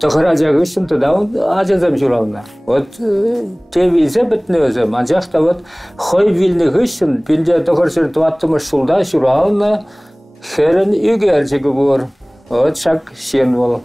тохыра жагышын туда он ажазам журална вот те визе битне өзем анжакта вот хой вилни гышын билде тохырсыр туаттымыш шулда журална херен үгер жиги бур вот шак сен бол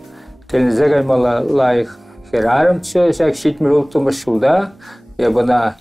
телнизе гаймала лайх херарымчы шак шитмир ултымыш шулда я бына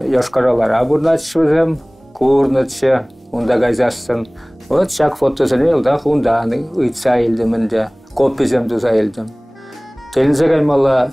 йошкаралара бурначшызем курнычы унда газасын вот шак фотосын елда хунданы ыйтса илдиминде копизем туза илдим Телинзе каймала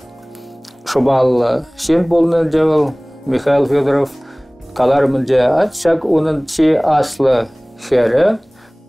шубал сен болны жевал Михаил Федоров калармын же атшак унын чи аслы хері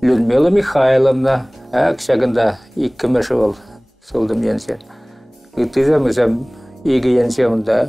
Людмила Михайловна. Әк шагында иккі мәші бол сылдым енсен. Үттізем үзем игі енсемында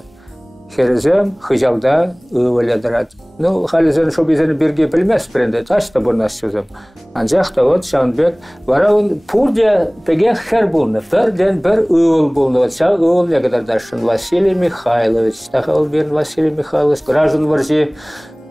херезем хыжалда ывалядырат. Ну, хализен шо бизен бирге билмес бренде, ташта бурнас сөзем. Анжақта вот Шанбек, вара он пурде теге хер булны, бір ден бір ывыл булны. Вот ша ывыл не кадар дашын Василий Михайлович, тахал бирн Василий Михайлович, граждан варжи,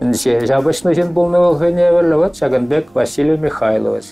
жабышны жен булны ол гыне вот Шаганбек Василий Михайлович.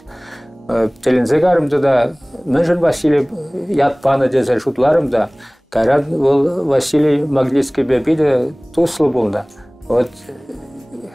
Телензегарымды да, мен Василий ятпаны дезер шутларымда, Карат был Василий Маглицкий бебиде туслы булды. Вот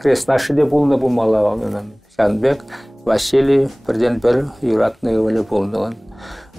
хрестнашыде булны бумала онын. Шанбек Василий бірден бір юратный өлі болды.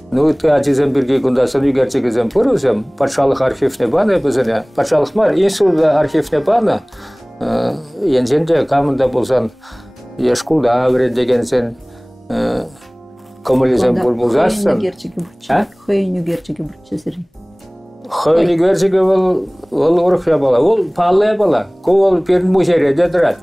Ну, это ажизем бирге гундасын үгерчегізем пұрызем, патшалық архивне баны бізіне, патшалық мар, инсулда архивне баны, енженде камында болсан, ешкулда деген сен, коммунизм бұл болзасын. Хойню герчеге герчеге бұл, ол ұрықя бала, ол паллая бала, ко ол перін музереде дұрат.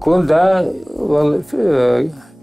Кунда ол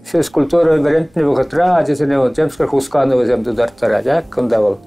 физкультура вариантны вахатра, ажесіне ол жемскар хусканы өзем дудартара, ja, кунда ол.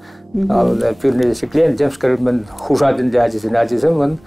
Ал пирне секлен жемскар мен хужадын ажесіне ажесем, мен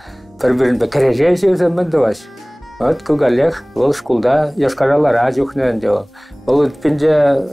бір-бірін бәкіреже сөзем мен дұваш. Вот күгәлек ол шкулда яшкаралара жүхнен де ол. Ол пинде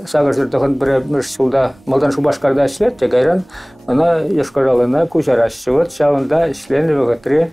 сагыр жүрдіғын бір мүш шулда малдан шубашкарда ішлет, те гайран ана яшкаралына күжарашы. Вот шауында ішлені вғытри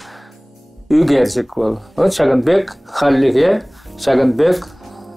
үгержік ол. Вот Шагынбек халлиге, Шагынбек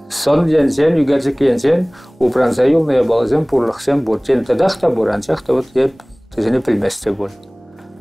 сон енсен, үгержік енсен, упранса юлная балазен пурлықсен бұр. Тен тадақта бұр, аншақта вот еп тізіне білместе бұр.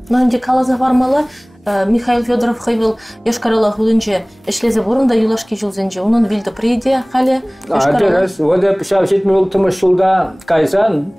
Нанде калаза бармалы, Михаил Федоров хайвил Йошкарала хулынче эшлезе борунда юлашки жылзенче унун вилді приде халі Адерес, вот я пішав жетме ултымы шулда кайсан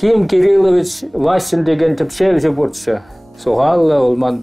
Ким Кириллович Васин деген тіпшев же бұртшы. Соғалы, ол ман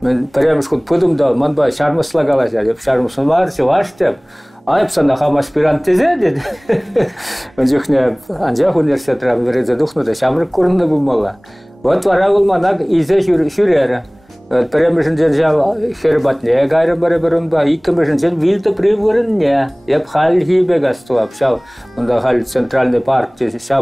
мен премеш құд пыдым да, ман ба шармысла қаласа, деп шармысын бар, ваш деп. Айып санда хам аспирант тезе деді. Мен жүхне анжақ университетра березе духнуда, шамрық көрінді бұлмала. Вот вара ұлманак изе жүрері. Премешінжен жау хербатне гайры бары бірін ба, иккімішінжен вилді привырынне. Еп хал хибе гастуап, шау, онда хал центральный парк, ша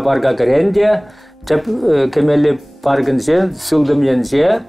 барға гренде, теп кемелі паргынжен, сылдымyenже,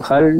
хал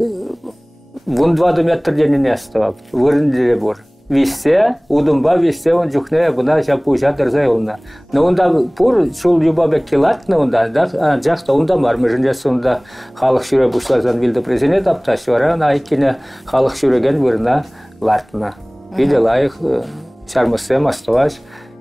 вундвады метрден астуап, вырынделе бұр. Виссе, удумба виссе он жүхне бұна жапу жадырзай олна. Но онда пур шул юбабе килатны онда, да, жақта онда бар, мүжінде сонда халық шүре бұшлазан вилді президент апташ вара, айкіне халық шүреген вырна лартына. Биде лайық шармысем астываш,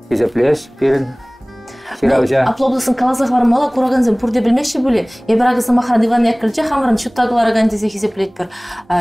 изеплеш, пирін Кираужа. Аплоблысын каласах бар мала кураганзен пурде билмеши були. Ебрагысы махра диван яккылча хамран чуттагылараган дезе хизеплет бір.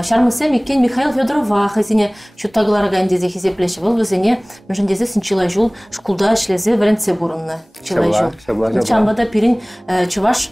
Шармысем иккен Михаил Федоров вахызине чуттагылараган дезе хизеплеши. Бұл бізіне мүжін дезе сынчила жул шкулда ішлезе валенце бурынны. Чила жул. Чамбада пирин чуваш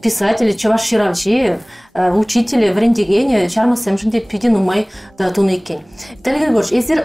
писатели, чуваш ширавчи, учители врендегене шармысем жынде пидин умай да туны иккен. Тәлгел борш, езір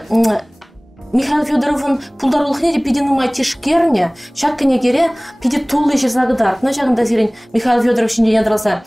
Михаил Федоровын пулдарулхне де пиди нумай тишкерне, шаккене кере пиди тулы жер загыдар. На жагында сирен Михаил Федоров шинде яндыралса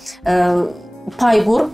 пайбур.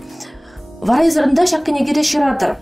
Вара изарында шаккене кере ширатыр.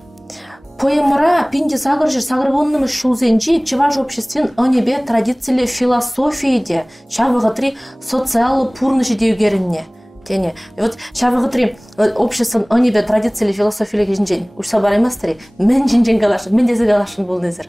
Поэмара сагыр жер сагыр воннымы шулзенжи чеваш обществен онебе традициялы философии де, чавыгытри социалы пурныжи деугеринне. Тене. Вот шавыгытри обществен онебе традициялы философиялы жинжен. Уж сабаремастыри. Мен жинжен галашын, мен дезе галашын бұл незір.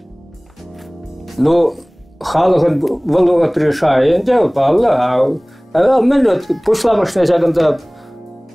Ну, халығын вылуға трешайын деп балы, а мен вот пушламышна жагында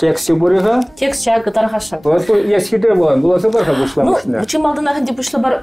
тексті бурыға. Текст жағы тархашын. Вот ескіде болан, бұласы барға пушламышна. Ну, учим алдын ағын деп пушла бар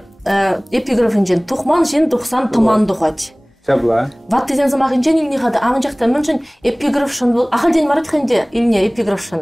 эпиграфын жен. Тухман жен тухсан туман тухать. Шабла. ват тезен замахынчен илне хада амын жакта мынчын эпиграфшын бул. Ахал ден марат хенде илне эпиграфшын.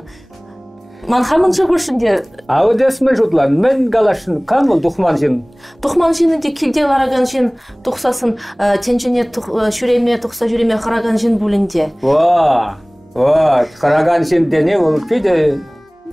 Ман хамын шыгышынде А одес мы жутлан, мен галашын, кан бол духман жин. тухман шинінде килде лараган шин тухсасын э, тенчене тух- э, шүреме тухса жүреме хараган шин булинде Ва, ва, караган жин дене ол киде?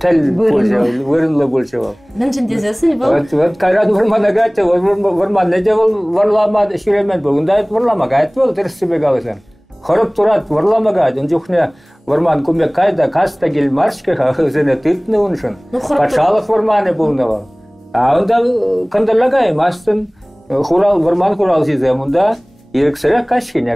Вырынлы болчу. мен жин дезесин бул вот кайран вырмана гатте, вырман не девол варлама шүремен бүгүндө варлама гайт бол тирсибе галасан. Хорып турат варлама гайт, унжухне варман куме кайда каста гел маршке хазене тытны уншын. Патшалық варманы булнава. А онда мастын хурал хурал сизе мунда ирексерек кашкине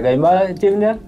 гайма тивне.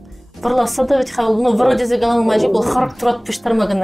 Варла садовить хавал, ну вроде мажи турат пуштармаган.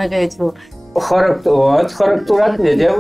Хорып вот хорып турат не де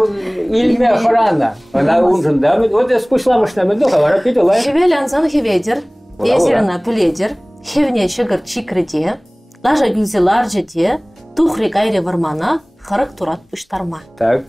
илме хорана. Она уншын да вот я скучламышна мен духа вара пиде лай. Хевел анзан хеведер, езерна пуледер, хевне чыгыр чикреде, лажа гюзе ларжете, тухри гайре вармана, харак турат пуштарма. Так.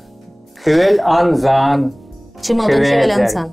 Хевел анзан. Чималдан хевел анзан.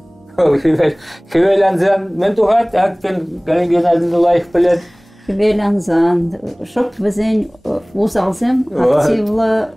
Хевел анзан мен тухат аккен галенген алдын лайық білет. Велянзан, шоп везен узалзем Ой. активлы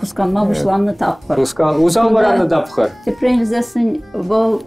хусканма бушланны тапқыр. Рускан узал бараны дапқыр. Тепрензесін бұл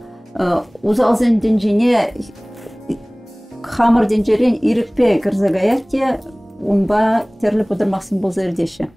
узалзен денжене хамыр денжерен ирікпе кірзагаятте унба терлі пудырмақсын бұл зердеші.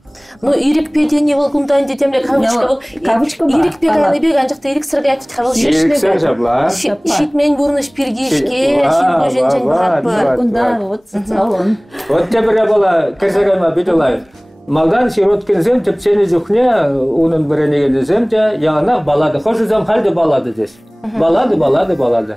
Ну ирик педе не был гундан детемле кавычка был. кавычка бар. Ирик пе Ана. гайны бег анжакта ирик сырга ятит хавал Ирексер жабла. Шитмен бурныш пиргишке, Ва, шин ва, көженжен ва, бахат ва. бар. Кунда вот социалын. Вот те бір бала кірсегайма бітілай. Малдан сироткинзем тепсені жүхне унын біренегенізем те яғана балады. Хошызам халде балады дес. Балады, балады, балады.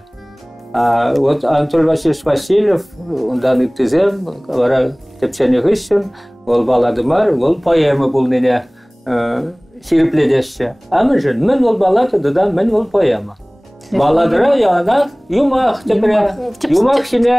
А вот Антон Васильевич Васильев, ондан иктизем, вара тепсені ғышын, ол балады мар, ол поэма бұл нене сирипледеші. Амын жын, мен ол балады, дыдан мен ол поэма. Баладыра яғана юмақ тепре, тип- шине,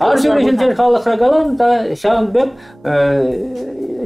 Ар бұлар. жер халық рагалан шағын беп,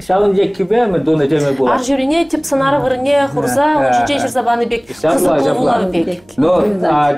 шағын жеккібе мен доны теме Ар жүрине тип сценары вырне хурза, Э, он э, чече забаны бек қызық болулары бек. Но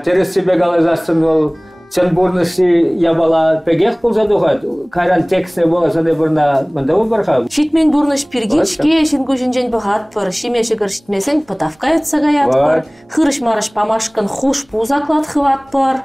терес себе галазасын ол сен бурныси ябала пегех болса духат, кайран тексте бола сане бурна мында ол барха. Шитмен бурныш пиргичке, шин көженжен бахат пыр, шиме шигір шитмесен пытавка етсага ят пыр, хырыш марыш памашкын хуш пузаклат хыват пыр.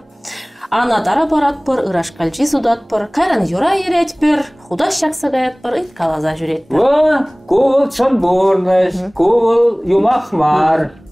Ана дара барат пыр, ыраш кальчи судат пыр, кайран юра ерет пыр, худаш шаксага ят пыр, ит калаза жүрет пыр. Ва, кул сон бурныш, кул юмах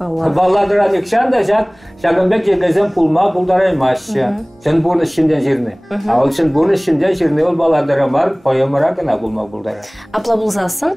мар. Балла. Балладыра декшанда жак, шагынбек жегезен пулма пулдараймашы. Сен бурныш шинден жирни. А ол сен бурныш шинден жирни ол балладыра мар, поемара гына пулма пулдара. Апла булзасын,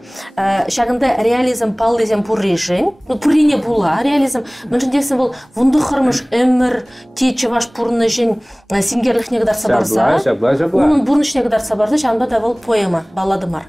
шагында реализм пал дезем пурришин, ну пуррине була реализм, мынчын десін бұл вунды хырмыш өмір ти чываш пурнышын сингерлік негдарса барса, Шабла, шабла, шабла. Ne kadar sabardı, şanda da был поэма, баллады мар.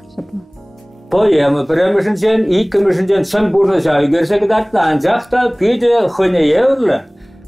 Поема премишинчен, иккимишинчен сын бурны жай көрсе кедатна анжақта пиде хөне еврлі.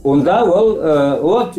Онда ол, вот,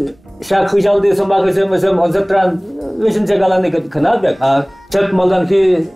шак хыжал десем бақысемесем, он затран үшінче каланы кына бек, а чөп малдан ки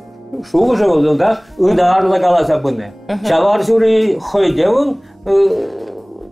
шуғы же ол, да, ыдарлы каласа бұны. Шавар хой деуін,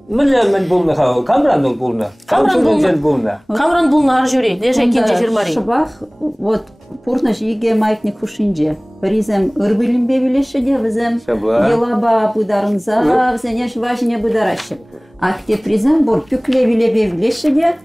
Міле мен бұлны хау, камран ол бұлны. Камран бұлны. Камран бұлны. Камран бұл нар жүри, леже екенде жирмари. Шыбах, вот пурнаш иге маятник хушинже. Ризем ырбылим бевилеше де, візем елаба бударынза, візенеш важне бударашы. Ахте призем бор пюкле виле бевилеше де,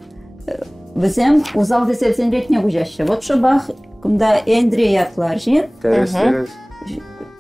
візем узал десепсен ретне гужашы. Вот шыбах, кымда эндре ятлар жин, Терес, терес.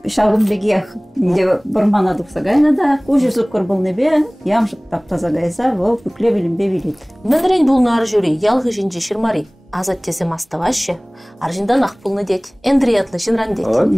Шагым бегех де бұрмана дұқсагайна да, кужы зуккыр бұл небе, ямжык таптазагайса, вол пюкле вилим бевилит. Мэнрен бұл нар жүри, ялғы жинже ширмари. Азат тезем астывашы, аржиндан ақ бұлны дет. Эндриятлы жинран дет. Вот,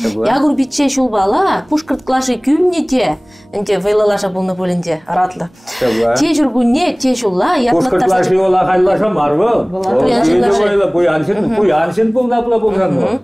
шабла. Я гурбитче шулбала, пушкырт клажи күмне те, энде вайлалаша бұлны бөлінде, ратлы. Шабла. Те жүргүнне, те жулла, Пушкыртлаш ятлаттар ола хайлаша марвы. Була. Буяншин Буяншин, буяншин булна була булган.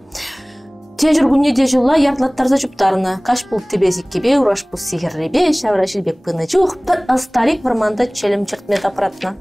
Те жүргүнне де жулла, яртлаттарза жұптарына, каш бұл тебезік кебе, ураш бұл сихірребе, шавра шілбек пыны жух, бір астарик варманда челім чыртмет аппаратна.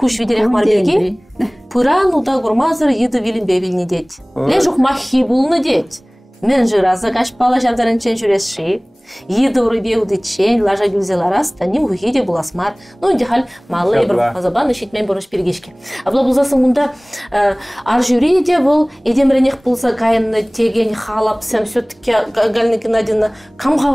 Куш видерек марбеги, Пыран уда гурмазыр еді вилінбе вилні дет. Ой. Ле жух махи булны дет. мен жыразы кашпала шавдарынчен жүресши Иды урыбеуды чен, лажа гюлзеларас, таним гухиде буласмар. Ну, инде хал малы бір мазабан ишитмен бұрыш пергешке. Абла бұлзасын мұнда ар жюри де бұл, едеміренех бұлса кайынны теген халап, сәм сөттікке Галина Геннадьевна, камға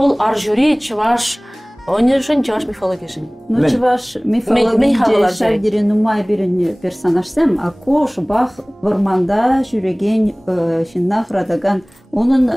бұл ар жюри, чываш, Они же чуваш мифология же. Ну чуваш мифология шайдири нумай бирин персонажсем, а кош бах варманда жүреген шиннах радаган. Onun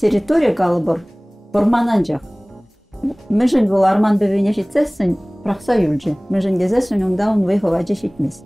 территория галыбыр орманан жак мыжын бул арман бебене жетсесин пракса юлжи мыжын кезесин унда он выхова жешитмес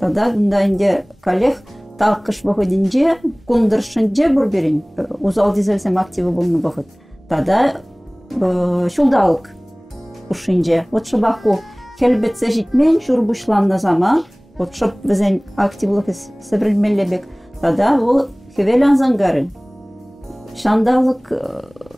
тогда унда инде коллег талкыш бохудинже кундыршынже бурберин узал дизелсем активы булну бохут тогда шулдалык ушинже вот шыбаку келбетсе житмен шурбушланна зама вот шоп бизен активлык себрилмеллебек тогда ол хевелян зангарын шандалык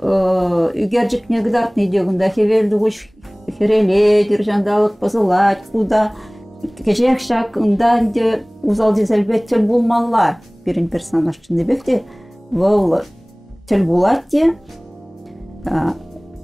үгержик негдартный дегунда хевелди уш хереледир жандалык позылать куда кежек шак ында де узал дизелбет тел булмалла бирин персонаж чындебекте вол тел булат те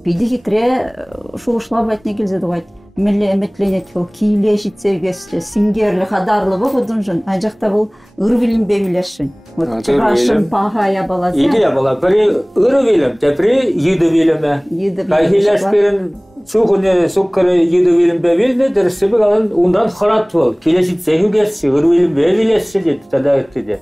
пиди хитре шуушлабать негилзедуать мелле эметленет бул кийле житсегесче сингерлі хадарлы бу худунжун ай жакта бул ыр билинбе билешин вот чырашын пахая бала идея бала бири ыры билим те бири йиды билиме кайхилеш бирин чухуне суккары йиды билимбе билне дерсибик алын ундан харат бол. Келе житсеги гесчи ыр билимбе билесчи деди тада этти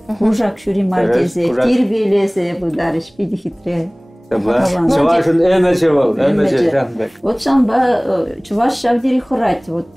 хужак шури мардезе тир билесе бударыш пиди хитре. Чувашын эмече бол, эмече жанбек. Вот шамба чуваш шавдери хорать, вот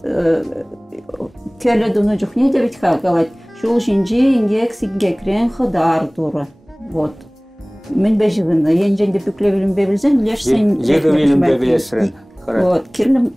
келе дуну жухне дебит хагалать. Шул шинжи ингек сигге крен ходар тура. Вот. Мен бежигин, енжен де пүкле билим бебилсен, леш сен. Жеге билим бебилесрен. Вот, кирлим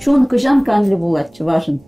шун кыжан канли булат чувашын.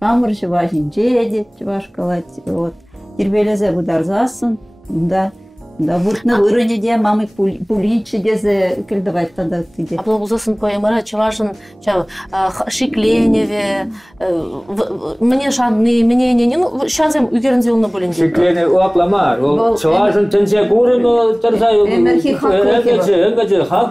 Хамыр чувашын жеде чуваш калать. Вот. Ирбелезе бударзасын, да. Да, буртны вырыне де мамы пуличи дезе кирдавать тогда тиде. А булзасын поэмара чавашын чав шикленеве мне шанны мне не не ну үгерен зелна болен. Шиклене. Ол чавашын тенсе тарзай. Эмерхи. Эмерхи.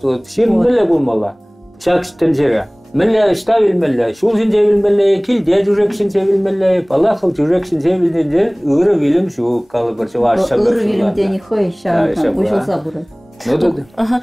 Вот шин биле булмала. Шак тенсеге. Милле ста билмелле, шул синже билмелле, килде жүрек синже билмелле, балахыл жүрек синже билмелле, ыры билим шу калы бір чуаш шабыр. Ыры билим дени хой ша, ушылса буры. Ну да.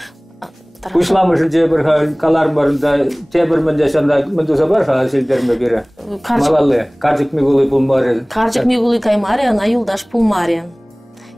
Ушламы синже бір калар барында, те бір мінде санда мындуса бар ха силдерме бире. Малалы, каржик мигулы пулмаре. Каржик мигулы каймаре, ана юлдаш пулмаре.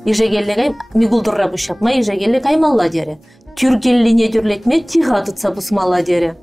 Ижегеллегай мигулдурра бушапма, ижегелле каймалла дере. Тюргеллине дүрлетме, тиға тұтса бұсмала дере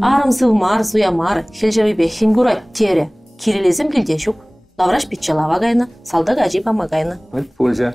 арым сывмар суямар хелжевебе хингура тере кирилизм килде шук лавраш питчалава гайна салда гажи помагайна польза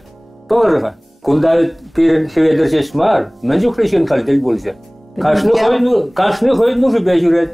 тоже кунда пирен хеведер чешмар мен жухлешен калдел польза кашны хойну кашны хойну жубе жүрет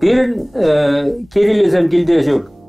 пирен кирилизм килде шук. ол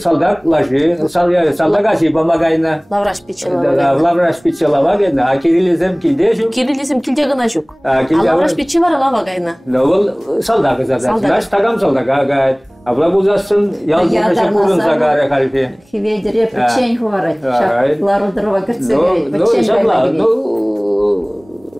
солдат лажи солдат аши помагайна лавраш пичелава лавраш пичелава гайна а кириллизм килде жук? Кириллизм килде гана жук. А лавраш пичелава лава гайна. Но ол солдат газада наш тагам солдат гайт а хальфи хиведере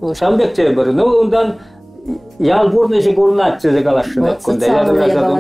ну шамбекте бір ну ондан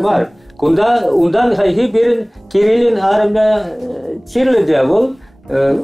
бар Кунда ундан хайхи берин Кириллин арымда чирледе бұл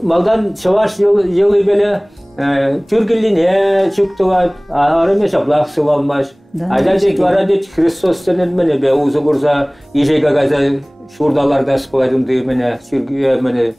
малдан чаваш йылы беле түргіліне чүктуат арыме шаплақ сывалмаш. Айдан дек вара дет Христос сенен мене бе узы бурса ижега газа шурдаларда спыладым дей мене сүргüе мене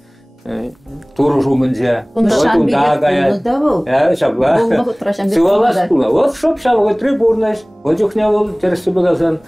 турушу мынже. Унда гая. Шапла. Сывалас кула. Вот шоп шавгы трибурнаш. Вот жүхне ол терсі бұгазан.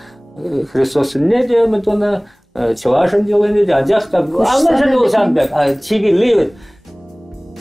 Христос не деме тоны чылашын делайны де ажақта ама жаны ол жанбек чигирлейбит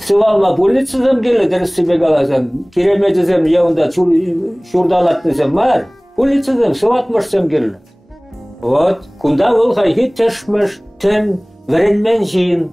сывалма больницадан келе дерсибек аласам кереметесем яунда шурдалатнысем мар больницадан сыватмашсем келе вот кунда ол хайхи тешмеш тен веренмен жиын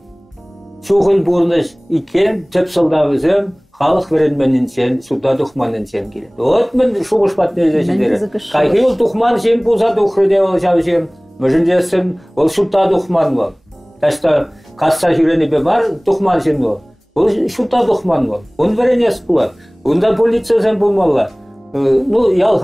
чухын бурныш икен теп сылдабызем халық веренменин сен суда тухманын сен келет вот мен шугушпат нерзешидере кайхи тухман сен пуза тухрыде ол шав сен мүжіндесім ол шута тухман бол. Ташта касса жүрені бе бар тухман сен бол. Ол шута тухман бол. Он веренес булат унда полициядан болмалла ну ял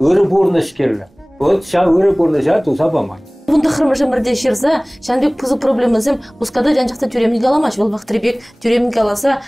ыр бурныш вот ша бурныша Бунда хырмыжы мырде шерза, шанбек пызы проблемазым, пускада жан жақта тюремник аламаш, бол бақтребек тюремник аласа,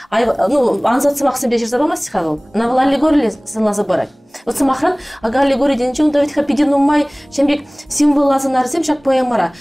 ну, ансат сымақсын бе шерза бамас тихавыл. Навал аллегорили сынлаза барай. Вот самахран, ага аллегория денче, он давид хапидин умай, шанбек символ лазы нарсем, шак поэмара.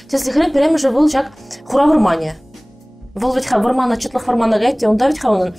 Же был шак хуравырмания. Вол ведь ха вармана чытлах вармана гайте, он давид ха onun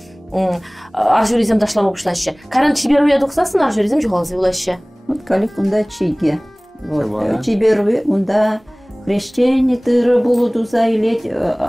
аржуризм дашла бопшлаще. Каран чиберуя духсасын аржуризм жугалзы булаще. Вот калик унда чиге. Вот. Чиберуя унда крещение тыры булуду заилет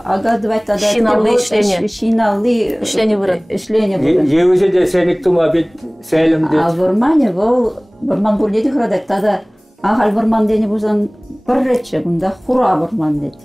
ага двай тада Шиналлы ишление. шиналлы Ишление бұрын. ишление бұрын. Евізе де сенік тума бет сәлім А де. вармане вол варман бул деди храдак тада агал варман дени бузан бір ретче бунда хура варман деди.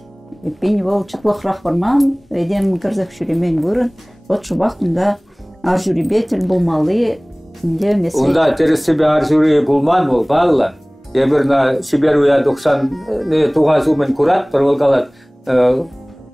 Пин вол чытлахрах варман эдем кырзак шүремен бұрын. Вот шубах бунда аржурибетел булмалы инде месел. Онда терес себе аржури булман бол балла. Ебірна Сибируя 90 не туға зумен курат, бір ол қалат.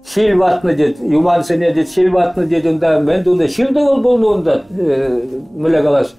Шил ватны дед, юман сене дед, шил ватны дед, онда мен дуны шилді ол болны онда мүле қалас.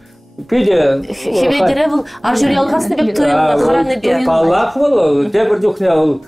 Пиде Хебедере бұл аржури алғасын бек тойын хараны бе. Қалақ бол, дебір жүхне ол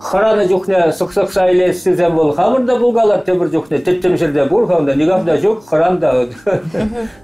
хараны жүхне сұқ-сұқ сайлес сезен бол, хамырда бұл қалар тебір жүхне, теттем жерде бұл қамда, нигамда жоқ, харанда.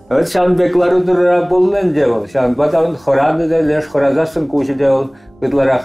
Вот шан беклар удыра болнен де ол, шан батаун хараны да леш харазасын кучы де ол, гыдларақ.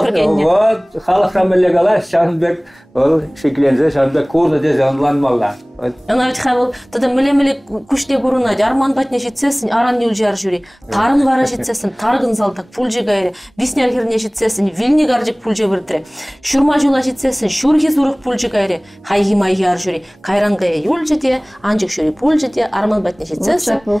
Вот, халық рамеле қала, шан бек, ол шеклензе, шан бек курны де жанланмалла. Вот. Ана ведь хавыл, тогда міле міле күште бұрына, арман батне жетсесін, аран юл жар жүри. Тарын вара жетсесін, таргын залдак, пульжи гайре, виснял херне жетсесін, вилни гаржик пульжи віртіре. Шурма жула жетсесін, шурхи зурық пульжи гайре, хайги майги ар жүри. Кайран гая юл жете, анжик шури пуль жете, арман батне жетсесін.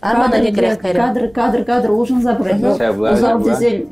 Арман али грех кайре. Кадр, кадр, кадр ужин забрать. Узал дизель,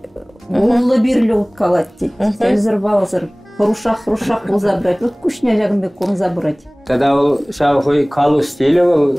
улы бирлі уткалать дейді. Телевизор балазыр. Хрушах, хрушах бұл забрать. Вот кушня жагын кон забрать. Тогда ол шавхой калу стиле ол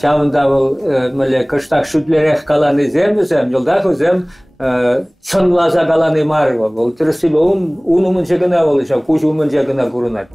шавында ол мөле кыштак шүтлерек каланы зем зем жылдак зем чынлаза каланы мар ол ол тирси ун унумун жегына ол шав кучумун жегына курунат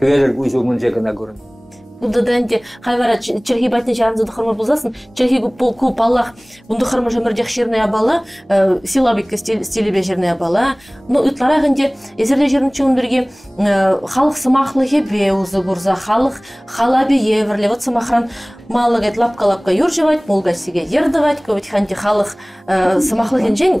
кевер кучумун жегына курун Бунда данте хайвара черхи батне жарынзы духарма булзасын, черхи гуп куп Аллах бунда харма жамыр жахширная бала, силабикка стилебе жерная бала. Ну ытлара гынде эзерле жерин чун берге халық сымақлы хебе узы гурза, халық халабе еврле, вот сымахран малы гайт лапка лапка юржевать, молга сиге ердавать, ковать ханти халық сымақлы генжен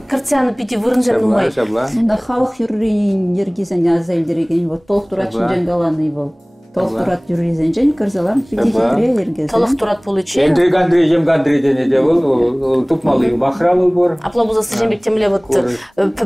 кырцяны пити вырынжен нумай. Мында халық юррин ергизен азайлдереген вот толықтырат Шабла. жинжен галаны бол. Толықтырат юрризен жен кырзалам пидихитре ергизен. Талах турат получи. Эндрик Андрей жем Андрей дене де ол ол- ол тупмалы махра бол бор Аплабуза сыжембек темле вот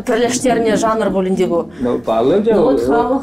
пірлештеріне жанр боліндегі. ну балы де Ну ол вот халық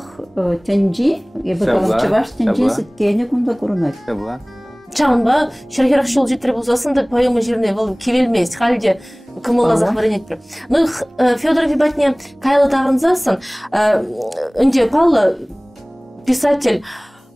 калам чеваш тенджи шабла. сіткене күнда көрінат. шабла Чамба шерхерах шул житре болсасын да поэма жерне бұл кевелмес халде кымыла Ага. захваренет бір. Ну э, Федор Вибатне кайлы таврынзасын. Үнде палла писатель э,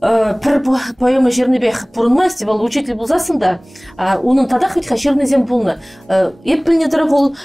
пір по- поэма жернебе пурынмасти бол учитель болсасын да а, унын тадах ведь хаширнезем пулны эппельне дыргол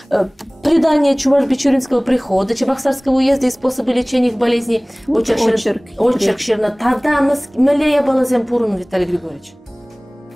предание чуваш Печоринского прихода Чебоксарского уезда и способы лечения их болезней очерк очерк. очерк ширна тада мыс мілея балазем пурын Виталий Григорьевич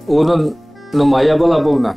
Onun numaya bala bulna.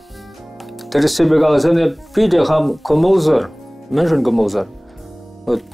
Tersi begalazene pide ham komulzor. Mention komulzor. Вот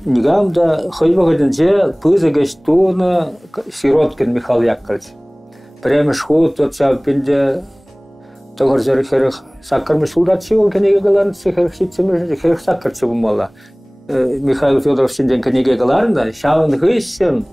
нигам да хойба гаденже пызы гештуна Сироткин Михаил Яковлевич. Прямо шхут тот ча пинде тогор жер херх саккар солдат чивол кенеге галан херх ситсеме херх саккар чивумала. Михаил Федоров синден кенеге галарында шавын хыссен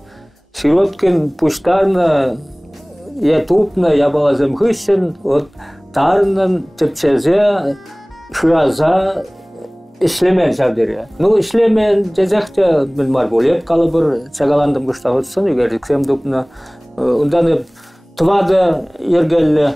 Сироткин пуштарна я тупна, я балазым хыссен, вот тарнын тепчезе шураза ишлемен жабдере. Ну, ишлемен жезекте мен мар болет калы бір чагаландым егер жексем дупна. Ундан твада ергелле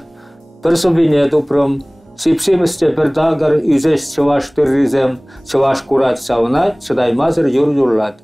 бір субине дупрым, Сипсимісте бір дагар үзеш чываш тырризем, чываш курат савнат, чыдаймазыр юр юрлат.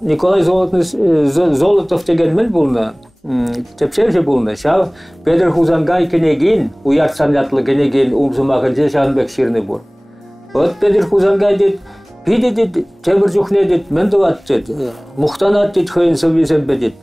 Николай Золотов деген міл бұлны, тепшер же бұлны. Шау Педр Хузангай кенегин, санятлы кенегин умзумағын же Жанбек ширны. Вот педер хузанга дит биде дит темір жүхне дит мендоват дит мухтанат дит хойын совбесембе дит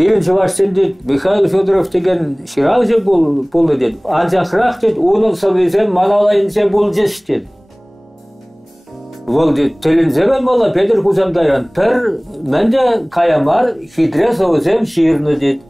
Birinci baştan dedi, Mikhail Fedorov деген şirazı bul, buldu dedi. Ancak dedi, onun savizem manalayınca bulacağız dedi. Vol dedi, telinzeme mala Pedir Kuzam dayan. Per, mende kayamar, hidre savizem şiirini dedi.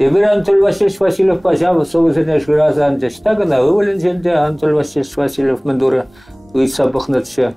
Emir Anatol Vasilyevич Васильев Пажав, совызene şirazı anca ştagına, öğlencende Anatol Vasilyevич Васильев uysa bıknatça.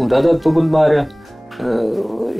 Onda da tubun bari.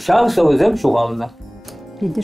Şav savizem şuğalına.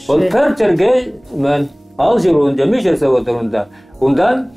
Ол пәртерге мен ал жүруінде ме жасап отырында. Ондан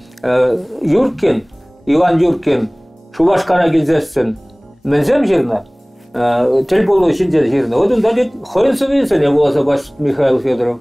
Юркин, Иван Юркин, Шубаш Карагилзесін мінзем жеріне, тіл болу үшін жеріне. Одан да дейді, қойын сөйлесін, не боласа Михаил Федоров.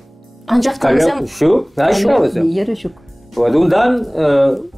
Өзім? Шу, анжақта өзім. Ері жүк. Вот ондан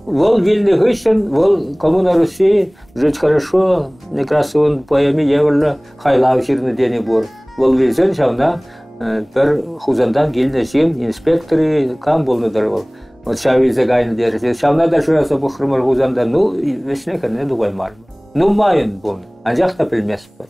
вол вильных үшін, вол коммуна Руси, жить хорошо, некрасывын поэми еврлі хайлау жеріне дене бұр. Вол вилсен шауна, бір хузандан келнешим инспекторы кам болныдыр ол вот шавизе гайны дерсе шавна да шураса бухрымыр хузанда ну вешне кане дугай мар ну майын бол анжакта билмес бар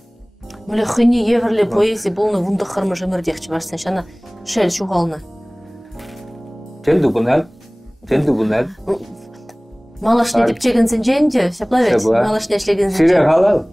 Мөле хыни еврле поэзия болны вунда хырмы жымырдекчи барсын шана шел шугалны тен дубунал тен дубунал малашне деп чегенсен женде шаплавет малашне шлегенсен сире халал.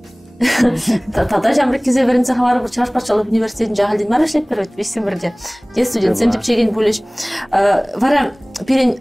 Тата жамры кезе беринсе хабар бир чаш парчалык университетин жагалдин мара иштеп берет бишсин бирде де студент сен деп чеген булиш вара пирин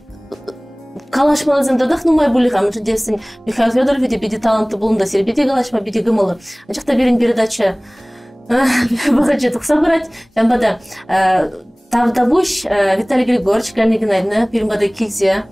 калашмалы зем дадах нумай булихам десин Михаил Федоров де биди талантты булында сер биди калашма биди гымылы. Анчакта бирин передача багача тукса барат жамбада тавдабуш Виталий Григорьевич Клянигинайны пирмбада килзе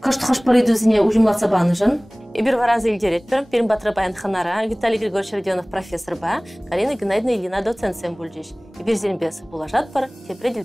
кашты хашпарыды өзіне ужимласа баныжын Ибир варазы илдеретпір, пирм батыры баянханара, Виталий Григорьевич Родионов профессор ба, Карина Геннадьевна Ильина доцент сен бульджиш. Ибир зелембес булажат пар, те предел